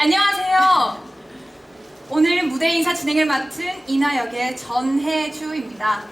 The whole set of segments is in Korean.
안녕하세요. 오늘 무대 인사 진행을 맡은 이나역의 전혜주입니다.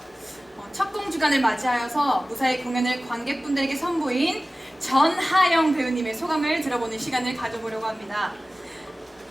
어, 첫 공주간을 맞이하여서 무사히 공연을 관객분들에게 선보인 전하영 배우님의 소감을 들어보는 시간을 가져보려고 합니다.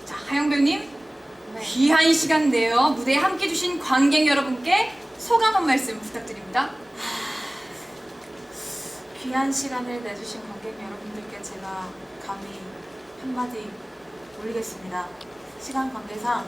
자, 하영 배우님, 귀한 시간인데요. 무대에 함께 해주신 관객 여러분께 소감 한 말씀 부탁드립니다. 귀한 시간을 내주신 관객 여러분들께 제가 감히 한마디 올리겠습니다. 시간 관계상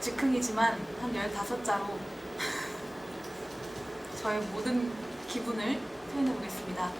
즉흥이지만 한 15자로 저의 모든 기분을 표현해 보겠습니다.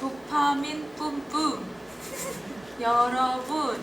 도파민 뿜뿜 여러분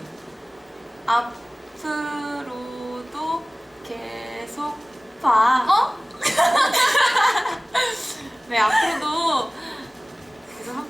앞으로도 계속 봐. 어? 네, 앞으로도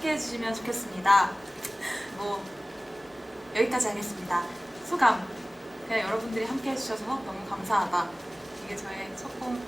함께 해주시면 좋겠습니다. 뭐, 여기까지 하겠습니다. 소감. 그냥 여러분들이 함께 해주셔서 너무 감사하다. 이게 저의 첫공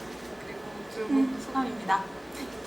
그리고 줄고 음. 소감입니다.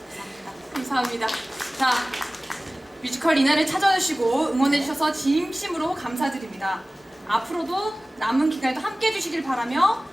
감사합니다. 감사합니다. 자, 뮤지컬 이날을 찾아주시고 응원해주셔서 진심으로 감사드립니다. 앞으로도 남은 기간에도 함께 해주시길 바라며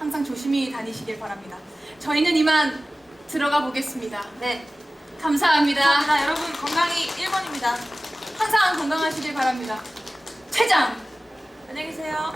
항상 조심히 다니시길 바랍니다. 저희는 이만 들어가 보겠습니다. 네, 감사합니다. 감사합니다. 여러분 건강이 1번입니다. 항상 건강하시길 바랍니다. 퇴장! 안녕히 계세요.